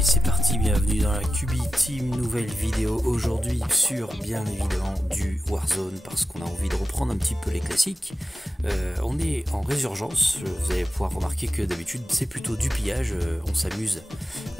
C'est parti, bienvenue dans la Cubi Team, nouvelle vidéo aujourd'hui sur bien évidemment du Warzone parce qu'on a envie de reprendre un petit peu les classiques. Euh, on est en résurgence, vous allez pouvoir remarquer que d'habitude c'est plutôt du pillage, euh, on s'amuse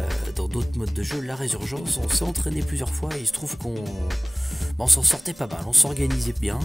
euh, dans d'autres modes de jeu. La résurgence, on s'est entraîné plusieurs fois et il se trouve qu'on s'en sortait pas mal, on s'organisait bien,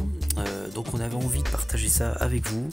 donc on avait envie de partager ça avec vous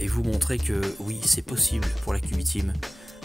et vous montrer que oui c'est possible pour la Cubi Team.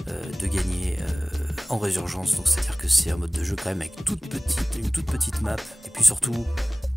De gagner en résurgence. Donc c'est-à-dire que c'est un mode de jeu quand même avec toute petite, une toute petite map. Et puis surtout,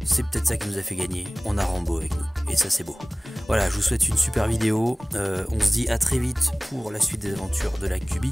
c'est peut-être ça qui nous a fait gagner. On a Rambo avec nous. Et ça c'est beau. Voilà, je vous souhaite une super vidéo. Euh, on se dit à très vite pour la suite des aventures de la QB.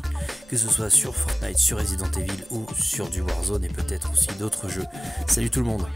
Que ce soit sur Fortnite, sur Resident Evil ou sur du Warzone et peut-être aussi d'autres jeux. Salut tout le monde.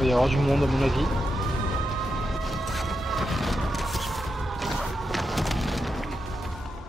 Il va y avoir du monde à mon avis.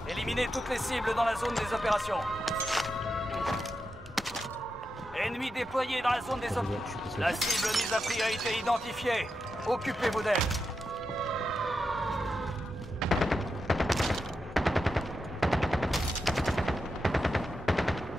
Éliminez toutes les cibles dans la zone des opérations. Ennemis déployés dans la zone des opérations. La cible mise à prix a été identifiée. Occupez-vous d'elle.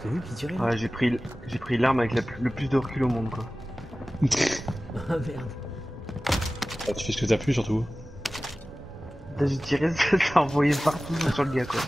C'est lui qui tirait Ouais, j'ai pris, j'ai pris l'arme avec la le plus de recul au monde, quoi. Ah merde. Ah, tu fais ce que t'as pu surtout. Là, j'ai tiré, ça s'est envoyé partout sur le gars, quoi.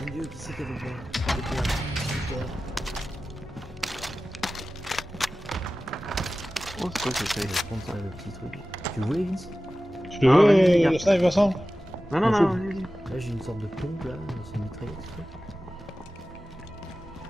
Mon dieu, qui c'est avait. Oh, c'est quoi, c'est ça vais prendre ça, le petit truc. Tu voulais, Vince? Tu le Ah, veux, euh, Vincent Non, non, non, vas-y. Là, j'ai une sorte de pompe, là. C'est une mitraillette.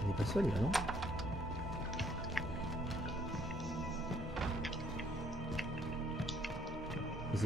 Il est pas seul, là, non?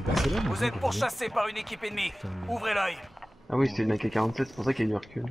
Passé là, mais Vous êtes pourchassé par une équipe ennemie. Putain, Ouvrez l'œil. Ah oui, c'était une AK-47, c'est pour ça qu'il y a du recul.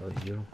Ah violent.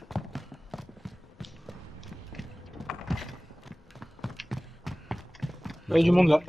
Il y a du monde là.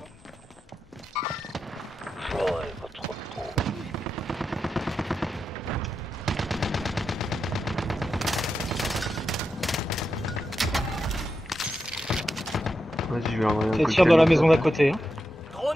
Vas-y, je vais envoyer un de tire dans la maison d'à côté. Hein.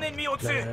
Ennemi au-dessus.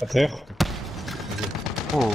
À terre. Oh,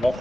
Bon. ouais,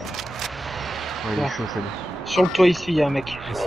il est chaud, celle Sur le toit ici, il y a un mec. Ici.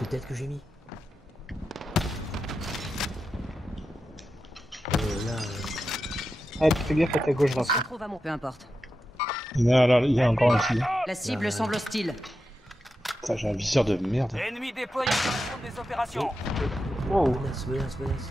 Peut-être que j'ai mis. Euh, là, euh, Ah, fais gaffe à ta gauche, Vincent. Peu importe. Il y a là, il y a encore un ici. La cible semble hostile. Putain, j'ai un viseur de merde. Ennemis déployés dans la zone des opérations. Oh, menace, menace, menace.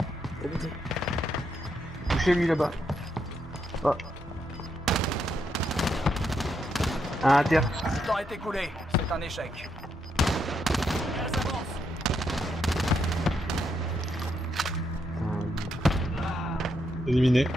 Touchez lui là-bas. Oh. Un à terre. Le temps est écoulé. C'est un échec. Éliminé.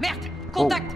Merde Contact prends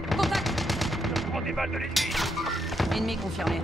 des balles de l'ennemi. Ennemi confirmé.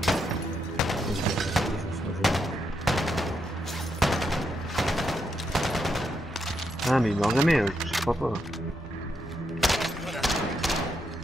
Ah, mais il meurt jamais, euh, je crois pas.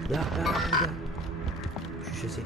Là, là, là, là. Je suis chassé.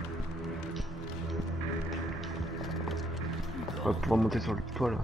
On va pouvoir monter sur le toit là.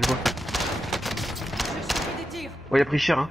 Je vois. Oh, il a pris cher, hein.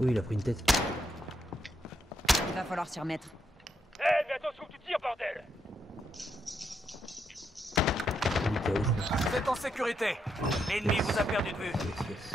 Oui, il a pris une tête. Il va falloir s'y remettre. Eh, mais attention que tu tires, bordel. Vous êtes en sécurité. L'ennemi vous a perdu de vue. Yes, yes.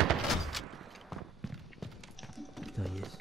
Putain, yes.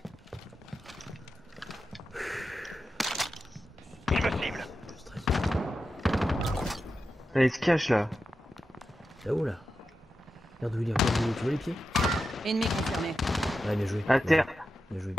Il me cible. Il se cache là. Là-haut, là. Regarde où il est. Regarde où il est. Tu vois les pieds? Ennemi confirmé. Ouais, bien joué. À terre. Bien joué.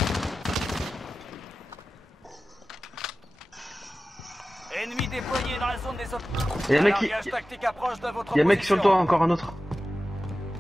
Ennemis déployés dans la zone des opérations. Et y a un mec qui. largage tactique approche de votre Y a un mec sur le toit, encore un autre.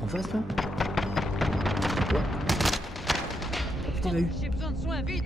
En face, là putain, il m'a eu. J'ai besoin de soins, vite.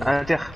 Ah, la. À terre.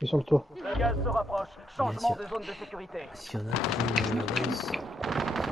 Il est sur le toit. Le gaz se rapproche. Changement de zone de sécurité. S'il y en a qui me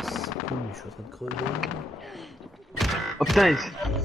c'est cool, mais je suis en train de crever. Oh putain,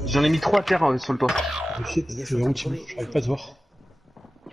j'en ai mis trois à terre euh, sur le toit. Oh shit, je suis J'arrive pas à te voir.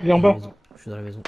Il est en Je bas. Suis dans la maison.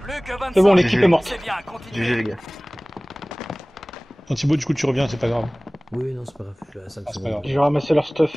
Plus que 25. C'est bon, l'équipe est morte. GG les gars. Non, Thibaut, du coup, tu reviens, c'est pas grave. Oui, non, c'est pas grave. Je suis à 5 Ah, secondes. J'ai ramassé leur stuff.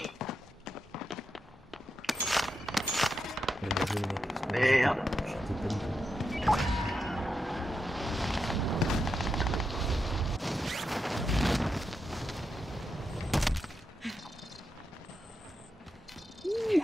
Merde. J'étais pas du tout.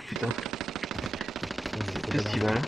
Putain, festival. d'armes.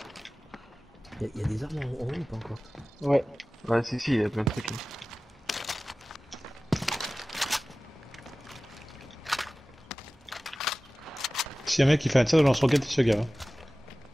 Y a- des armes en en haut ou pas encore Ouais. Ouais, si, si, il y a plein de trucs. là. Si un mec qui fait un tir de lance-roquette, il se gave.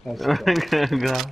hein. Ouais, c'est ça. grave.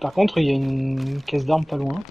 Par contre, il y a une caisse d'armes pas loin.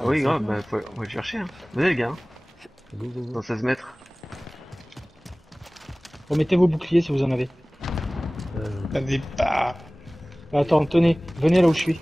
Ah oui, grave, bah faut, on va le chercher. Hein. Venez les gars, hein. Go, go, go. dans 16 mètres. Remettez vos boucliers si vous en avez. Euh, es pas. Attends, tenez, venez là où je suis.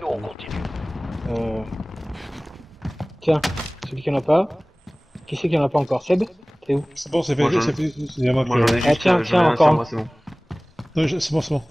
Nous, on continue. Euh... Tiens, celui qui en a pas. Qui c'est qui en a pas encore? Seb? T'es où? C'est bon, c'est fait, c'est fait. C'est bien moi Moi j'en ai juste, tiens, euh, tiens, encore c'est bon. Non, je- c'est bon, c'est bon.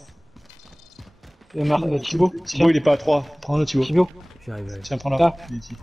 Euh, Mar- euh, Thibaut Thibaut, Tiens, il est pas à 3. Prends-le, Thibaut. Thibaut J'arrive. Tiens. Ah. Ici.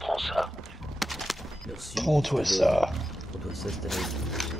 Prends ça. Merci. Prends-toi ça. Prends-toi ça, c'est ta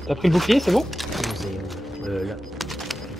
T'as pris le bouclier, c'est bon ça y est Euh, là.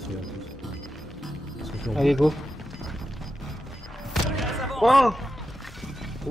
Souviens plus. En- Allez, go. Oh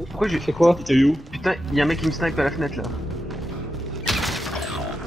Pourquoi j'ai... C'est quoi Il t'a eu où Putain, il y a un mec qui me snipe à la fenêtre là.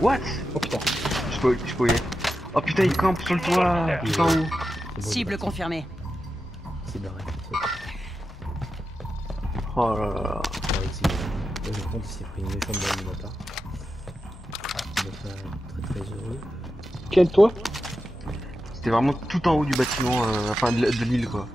What Oh putain. Je peux, je peux y aller. Oh putain, il campe sur le toit, en haut. Bon, il Cible confirmée. C'est barré. Oh là là là. C'est- Là, je compte, il s'est pris une méchante balle de ma part. Pas très très heureux. Quel toit C'était vraiment tout en haut du bâtiment, euh, enfin de, de l'île quoi.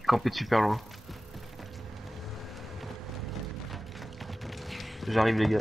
Il campait de super loin. J'arrive les gars.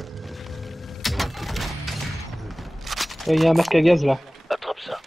Euh, Il y a un masque à gaz là. Attrape ça.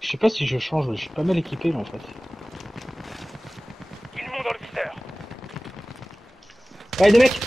Je sais pas si je change, je suis pas mal équipé là en fait. Ils montent dans le viseur. Ah, il y a des mecs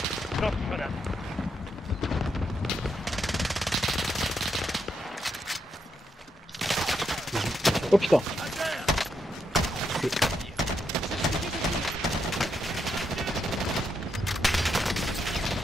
Oh putain.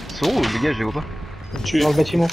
Ils sont où les gars, je les vois pas. Tu Dans le bâtiment.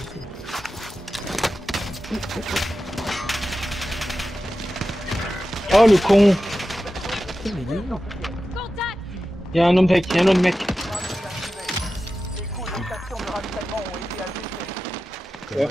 Oh le con il est où Il y a un autre mec, il y a un autre mec. Ajustés.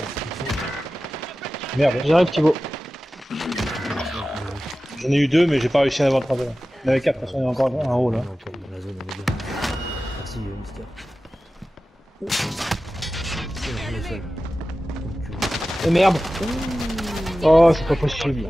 Merde, J'arrive Thibaut. j'en ai eu deux, mais j'ai pas réussi à en avoir troisième. Il y en avait quatre, de toute façon, il y en a encore un en haut là. On est encore dans la zone, on est bien. Merci, euh, Mister. Oh. Merde Oh c'est pas possible.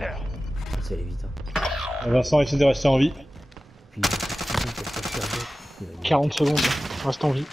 c'est allé vite. Hein. Vincent essaie de rester en vie. Puis, de toute façon, pour sortir avec, il va y- 40 secondes. Reste en vie.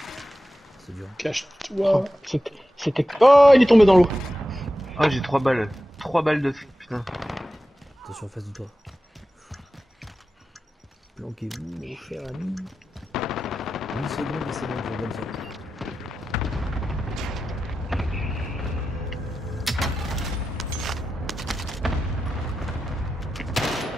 C'est dur. Cache-toi. C'était... C'était... Oh il est tombé dans l'eau. Ah j'ai trois balles. Trois balles de... Putain. Attention en face de toi. Planquez-vous, mon cher ami. Une seconde et c'est bon pour bonne zone.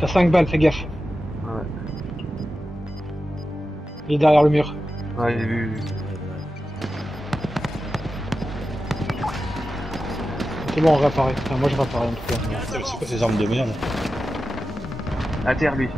T'as 5 balles, fais gaffe. Ouais. Il est derrière le mur. Ouais, j'ai vu. C'est bon, on réapparaît. Enfin, moi je réapparais en tout cas. C'est quoi ces armes de merde À terre lui.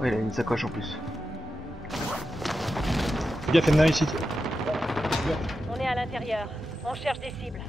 Ouais, il a une sacoche en plus. Fais gaffe, il y en a un ici. On est à l'intérieur. On cherche des cibles.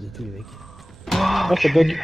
De tous les mecs. Oh ça bug.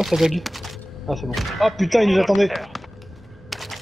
Oh ça bug. Ah c'est bon. Ah putain, il nous attendait.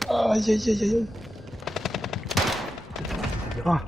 Aïe aïe aïe aïe aïe. Ah,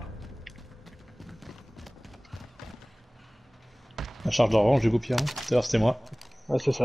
La charge d'orange du coup Pierre. Tout à l'heure c'était moi. Ouais c'est ça.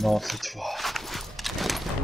Non, c'est toi.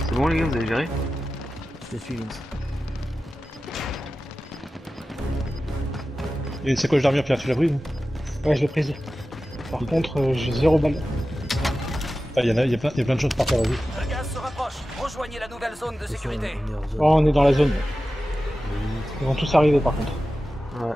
c'est bon les gars, vous avez géré Je suis, Vince. Il y a une sacoche d'armure, Pierre, tu l'as prise Ouais, je l'ai prise. Par contre, euh, j'ai zéro balle. Ah, il y en a, il y a plein, il y a plein de choses par terre, vas-y. Le gaz se rapproche. Rejoignez la nouvelle zone de sécurité. Est. Oh, on est dans la zone. Est. Ils vont tous arriver par contre. Ouais.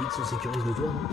Vince, on sécurise le toit, non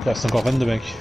Il reste encore 22 mecs.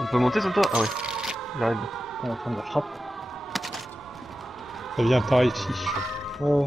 On peut monter sur toi Ah ouais. J'arrive. On va prendre la frappe. Ça vient par ici. Ouais.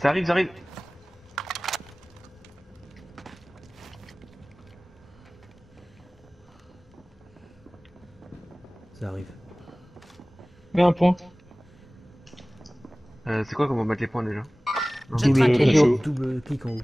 Ça arrive, ça arrive Ça arrive. Mets un point. euh, C'est quoi qu'on va mettre les points déjà Double, clic en haut.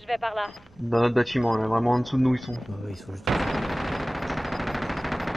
Je vais par là. Dans notre bâtiment, là, vraiment en dessous de nous ils sont. Ah ouais, ils sont juste en dessous.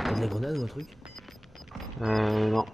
T'as de la grenade ou un truc Euh, non.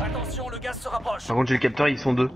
Attention, le gaz se rapproche. Par contre j'ai le capteur, ils sont deux.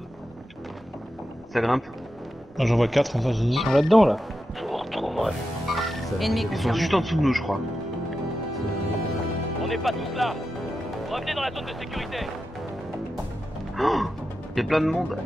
Ça grimpe. J'en vois 4 en face, Ils sont là-dedans là. Ça va. Ennemi Ils sont juste en dessous de nous je crois. On n'est pas tous là. Revenez dans la zone de sécurité. Il y a plein de monde.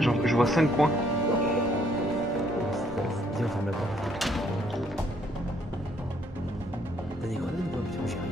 J'en- je vois 5 coins. Viens, on ferme la porte. T'as des grenades ou pas Putain, j'ai rien.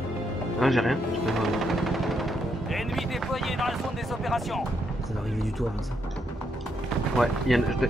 Ah j'ai rien. Je Ennemi déployé dans la zone des opérations. Ça va arriver du toit, Vince. Ouais, il y en a. je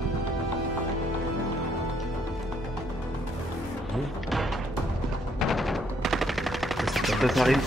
Ça, ça arrive.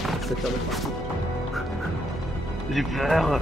J'ai peur.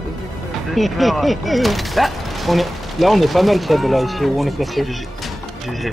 J'ai peur. ah On est... Là on est pas mal Seb là ici où on est placé. GG.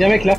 Un mec là.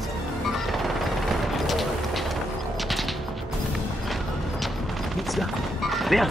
Merde.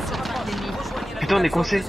Putain, on est coincé.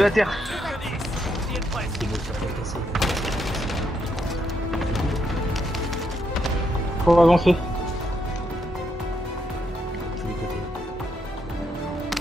Ça peut casser. Faut avancer. Tous les côtés.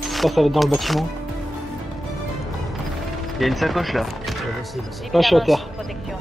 Ça, ça va être dans le bâtiment. Il y a une sacoche là. Là, je suis à terre. sous protection.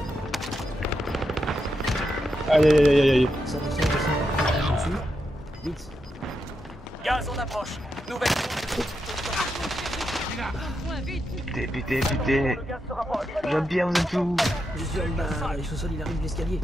Aïe aïe aïe aïe aïe. Descends, descends, descends. En dessous. Vince. Gaz en approche. Nouvelle. Putain, putain, putain. Le. J'aime bien, vous êtes où Je suis en bas, les chaussons, il arrive l'escalier.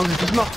Oh, vous êtes tous morts.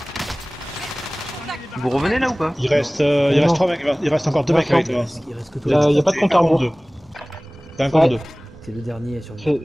Vous revenez là ou pas Il reste, euh, il Non. reste 3 mecs, il reste encore 2 mecs avec toi. Il reste que Il y a, toi. pas de compte à rebours. deux. T'as un Ouais. 2. C'est le dernier sur C'est-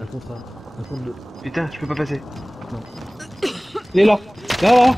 Un contre un. Un contre deux. Putain, je peux pas passer. Il est là. Là là.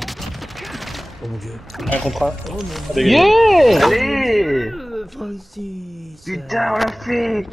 Oh mon dieu. Un contre 1. Oh mon Dégagé. Yeah Allez dieu. Francis. Putain, on l'a fait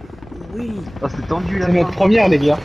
Oui. Oh, c'est tendu là. C'est notre première les gars.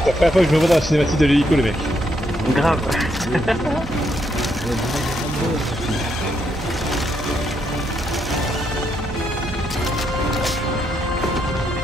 C'est la première fois que je me vois dans la cinématique de l'hélico, les mecs. Grave.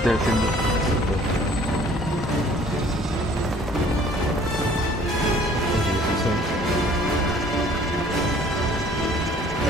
Putain, c'est.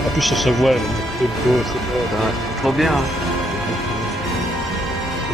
En plus, ça se voit, c'est beau, c'est beau. Trop bien. hein.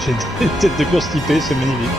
J'ai une tête de constipé, c'est magnifique.